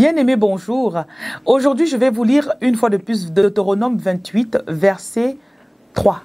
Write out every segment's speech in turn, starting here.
Bien-aimé, bonjour. Aujourd'hui, je vais vous lire une fois de plus Deutéronome 28, verset 3.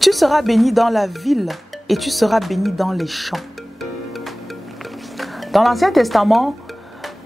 Tu seras béni dans la ville et tu seras béni dans les champs. Dans l'Ancien Testament,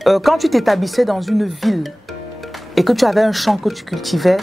euh, quand tu t'établissais dans une ville et que tu avais un champ que tu cultivais,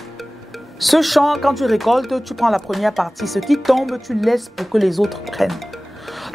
ce champ, quand tu récoltes, tu prends la première partie. Ce qui tombe, tu laisses pour que les autres prennent.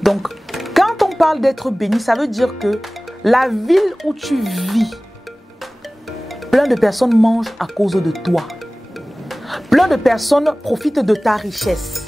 Donc, quand on parle d'être béni, ça veut dire que la ville où tu vis, plein de personnes mangent à cause de toi. Plein de personnes profitent de ta richesse.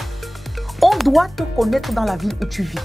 On doit te connaître dans la ville où tu vis.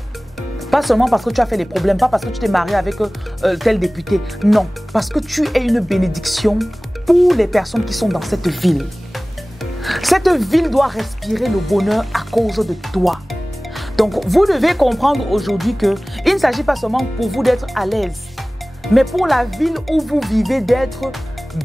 Pas seulement parce que tu as fait des problèmes, pas parce que tu t'es marié avec euh, tel député. Non, parce que tu es une bénédiction pour les personnes qui sont dans cette ville. Cette ville doit respirer le bonheur à cause de toi. Donc, vous devez comprendre aujourd'hui que il ne s'agit pas seulement pour vous d'être à l'aise, mais pour la ville où vous vivez d'être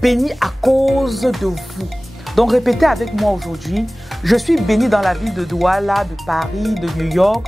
béni à cause de vous. Donc, répétez avec moi aujourd'hui, je suis béni dans la ville de Douala, de Paris, de New York,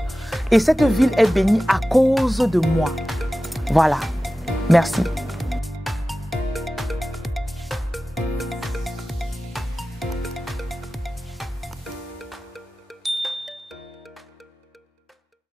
et cette ville est bénie à cause de moi. Voilà. Merci.